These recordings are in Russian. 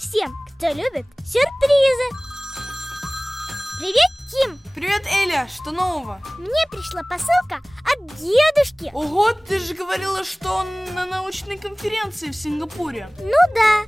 всем, кто любит сюрпризы. Привет, Тим! Привет, Эля, что нового? Мне пришла посылка от дедушки. Ого, ты же говорила, что он на научной конференции в Сингапуре. Ну да,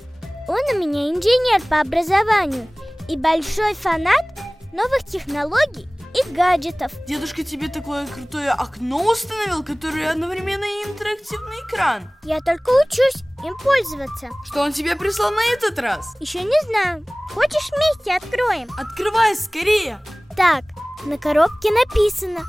он у меня инженер по образованию и большой фанат новых технологий и гаджетов. Дедушка тебе такое крутое окно установил, которое одновременно и интерактивный экран. Я только учусь им пользоваться. Что он тебе прислал на этот раз? Еще не знаю. Хочешь вместе откроем? Открывай скорее! Так, на коробке написано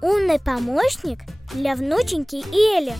«Умный помощник для внученьки Эли».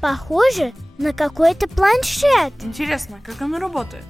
Похоже на какой-то планшет. Интересно, как оно работает?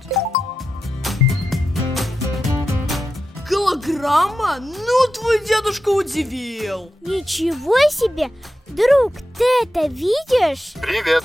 Голограмма? Ну, твой дедушка удивил! Ничего себе! Друг, ты это видишь? Привет,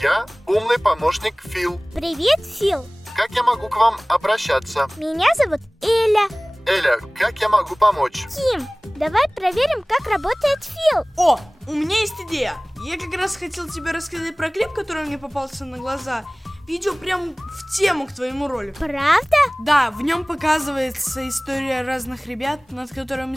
я умный помощник Фил. Привет, Фил. Как я могу к вам обращаться? Меня зовут Эля. Эля, как я могу помочь? Тим, давай проверим, как работает Фил. О, у меня есть идея. Я как раз хотел тебе рассказать про клип, который мне попался на глаза. Видео прям в тему к твоему ролику. Правда? Да, в нем показывается история разных ребят, над которыми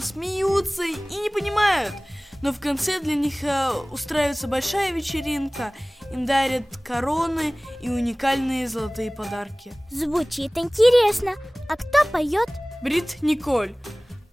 смеются и не понимают. Но в конце для них э, устраивается большая вечеринка, им дарят короны и уникальные золотые подарки. Звучит интересно. А кто поет? Брит Николь.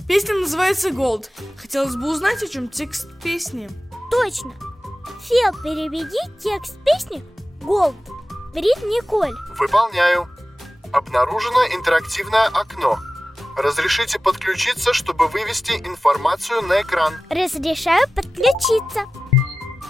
Песня называется «Gold». Хотелось бы узнать, о чем текст песни. Точно. Фил, переведи текст песни «Gold». Брит Николь. Выполняю. Обнаружено интерактивное окно. Разрешите подключиться, чтобы вывести информацию на экран. Разрешаю подключиться.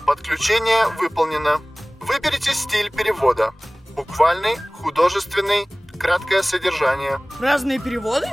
Подключение выполнено. Выберите стиль перевода. Буквальный, художественный, краткое содержание. Разные переводы?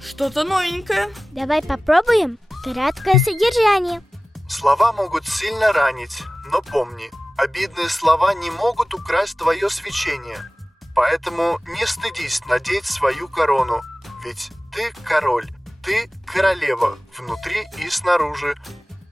Что-то новенькое. Давай попробуем краткое содержание. Слова могут сильно ранить, но помни, обидные слова не могут украсть твое свечение. Поэтому не стыдись надеть свою корону, ведь ты король, ты королева внутри и снаружи.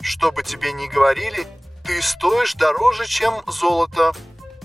Что бы тебе ни говорили, ты стоишь дороже, чем золото.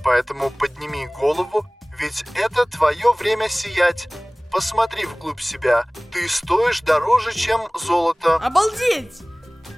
Поэтому подними голову, ведь это твое время сиять. Посмотри вглубь себя. Ты стоишь дороже, чем золото. Обалдеть!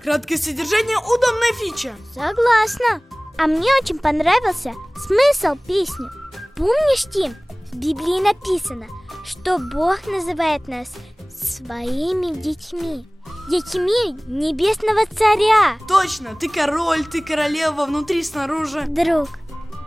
Краткое содержание – удобная фича. Согласна. А мне очень понравился смысл песни. Помнишь, Тим, в Библии написано, что Бог называет нас своими детьми. Детьми небесного царя. Точно, ты король, ты королева, внутри снаружи. Друг,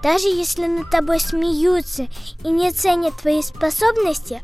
даже если над тобой смеются и не ценят твои способности,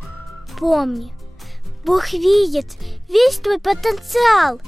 помни, Бог видит весь твой потенциал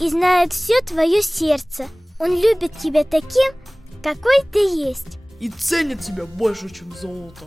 и знает все твое сердце. Он любит тебя таким, какой ты есть. И ценит тебя больше, чем золото.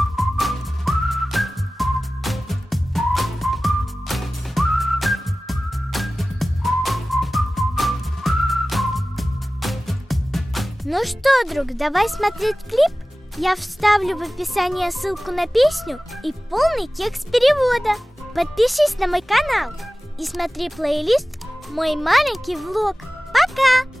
Ну что, друг, давай смотреть клип? Я вставлю в описание ссылку на песню и полный текст перевода. Подпишись на мой канал и смотри плейлист «Мой маленький влог». Пока!